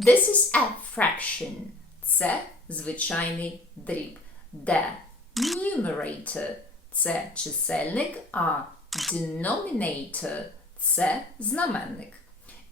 This is a fraction. Це звичайний дріб. Де numerator – це чисельник, а denominator – це знаменник.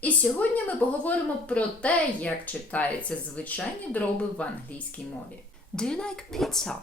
І сьогодні ми поговоримо про те, як читаються звичайні дроби в англійській мові. Do you like pizza?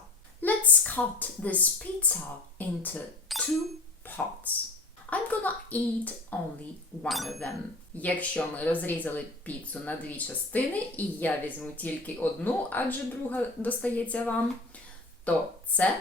Let's cut this pizza into two parts. I'm gonna eat only one of them. Якщо ми розрізали піцу на дві частини, і я візьму тільки одну, адже друга достається вам, то це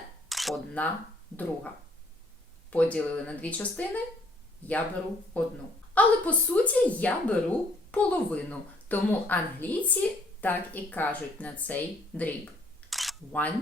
одна друга. Поділили на дві частини, я беру одну. Але по суті я беру половину. Тому англійці так і кажуть на цей дріб. One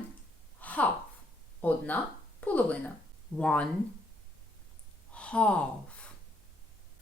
half. Одна половина. One half.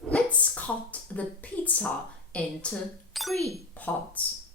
Let's cut the pizza into three parts.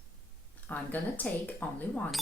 I'm gonna take only one.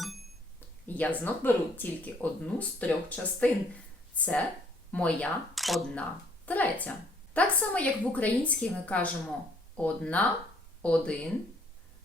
Я знов беру тільки одну з трьох частин. Це моя одна третя. Так само, як в українській ми кажемо одна, один.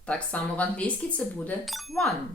Так само в англійській це буде one.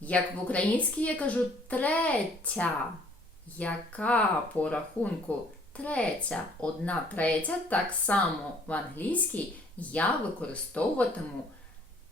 Як в українській я кажу третя. Яка по рахунку третя, одна третя, так само в англійській я використовуватиму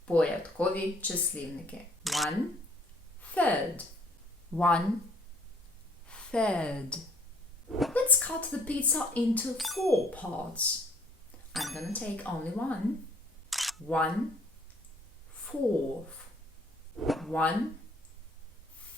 порядкові числівники. One third. One third. Let's cut the pizza into four parts. I'm gonna take only one. One fourth. One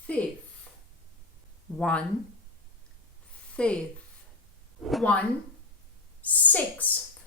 fifth. One fifth. One sixth.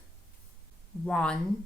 One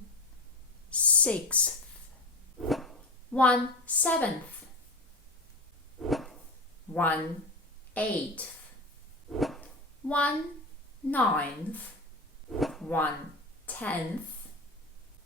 sixth. One seventh. One eighth. One ninth. One tenth.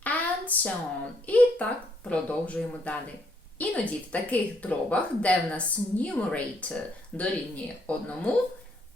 And so on. І так продовжуємо далі. Іноді в таких дробах, де в нас numerator дорівнює одному,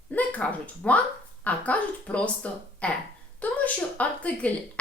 не кажуть one, а кажуть просто е. Тому що артикль е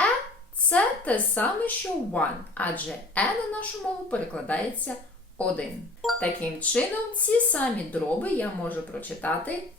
це те саме, що one, адже е на нашу мову перекладається один. Таким чином, ці самі дроби я можу прочитати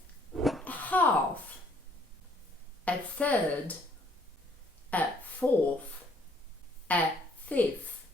half, a third, a fourth, a fifth,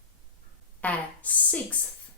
a sixth,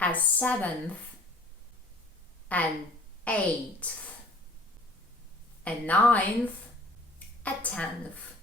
a seventh, an eighth, a ninth, a tenth.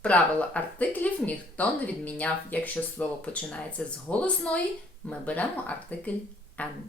Правила артиклів ніхто не відміняв. Якщо слово починається з голосної, ми беремо артикль N.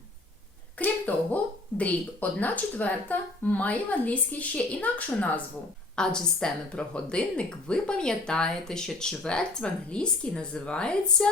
Крім того, дріб 1 четверта має в англійській ще інакшу назву. Адже з теми про годинник ви пам'ятаєте, що чверть в англійській називається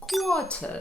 quarter.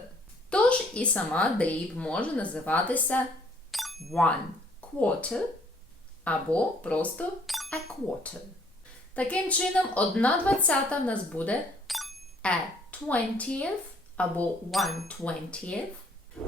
Тож і сама дріб може називатися one quarter або просто a quarter. Таким чином, 1 двадцята в нас буде a twentieth або one twentieth.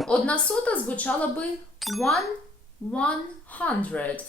Одна сота звучала би one one hundredth.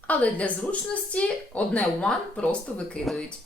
Але для зручності одне one просто викидують.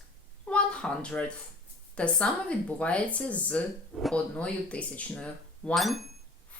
One hundredth. Те саме відбувається з одною тисячною. One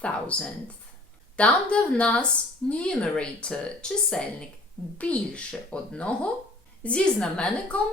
thousandth. Там, де в нас numerator, чисельник більше одного, зі знаменником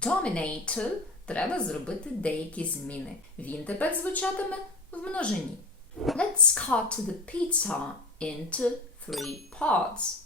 dominator треба зробити деякі зміни. Він тепер звучатиме в множині. Let's cut the pizza into three parts.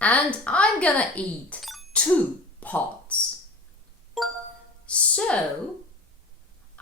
And I'm gonna eat two parts. So,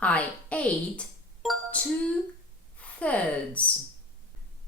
I ate two thirds.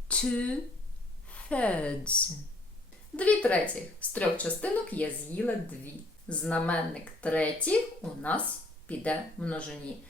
Two thirds. Дві третіх. З трьох частинок я з'їла дві. Знаменник третіх у нас піде множині.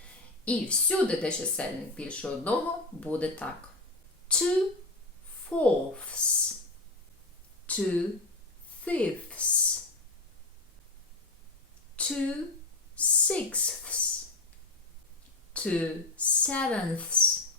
І всюди, де чисельник більше одного, буде так. Two fourths. Two fifths. Two sixths. Two sevenths.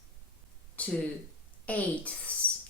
Two eighths.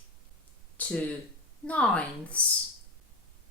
Two ninths.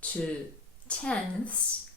Two tenths.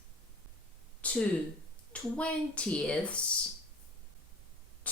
Two twentieths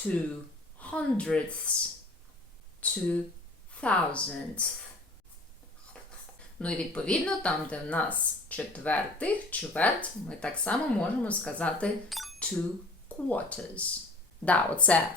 two hundredths, two thousandths. Ну і відповідно, там, де в нас четвертих, чверть, ми так само можемо сказати two quarters. Да, оце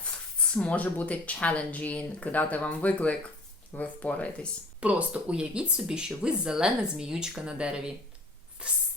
може бути challenging, кидати вам виклик, ви впораєтесь. Просто уявіть собі, що ви зелена зміючка на дереві. Фс,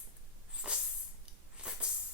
фс, фс.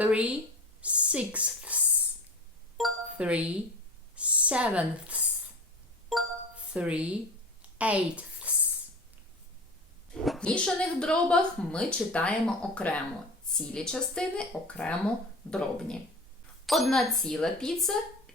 Three sixths. Three sevenths. Three eighths. В мішаних дробах ми читаємо окремо. Цілі частини окремо дробні. Одна ціла піца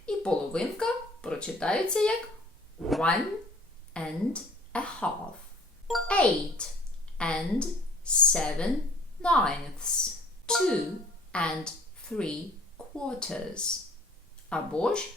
і половинка прочитаються як one and a half. Eight and seven ninths. Two and three quarters. Або ж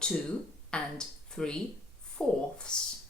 two and three fourths.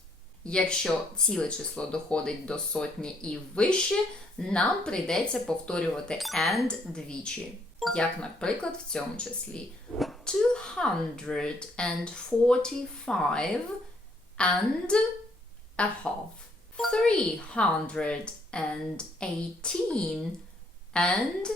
Якщо ціле число доходить до сотні і вище, нам прийдеться повторювати and двічі. Як, наприклад, в цьому числі 245 and a half. 318 and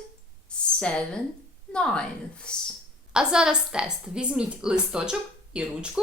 7 ninths. А зараз тест. Візьміть листочок і ручку.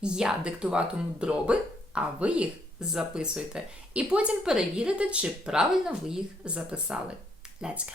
Я диктуватиму дроби, а ви їх записуйте. І потім перевірите, чи правильно ви їх записали. Let's go.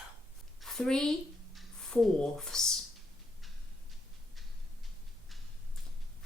Three fourths.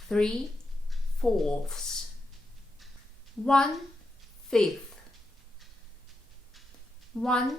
Three fourths. One fifth. One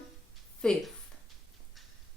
fifth.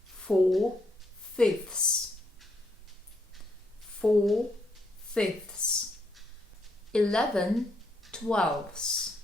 Four fifths. Four fifths. Eleven twelfths.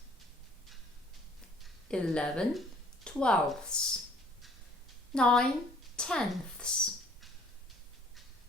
Eleven twelfths. Nine tenths.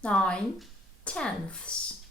Nine tenths.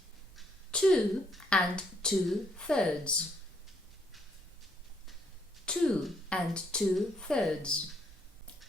Two and two thirds. Two and two thirds.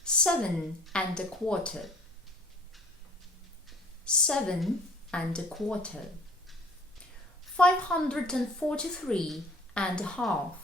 Seven and a quarter. Seven and a quarter. Five hundred and forty-three and a half.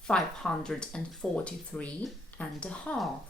Five hundred and forty-three and a half.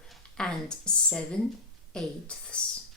and seventy-four and seven eighths.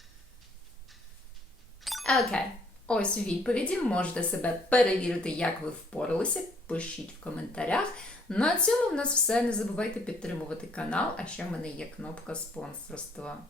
Окей. Ось відповіді. Можете себе перевірити, як ви впоралися. Пишіть в коментарях. На цьому в нас все. Не забувайте підтримувати канал, а ще в мене є кнопка спонсорства.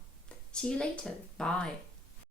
See you later. Bye!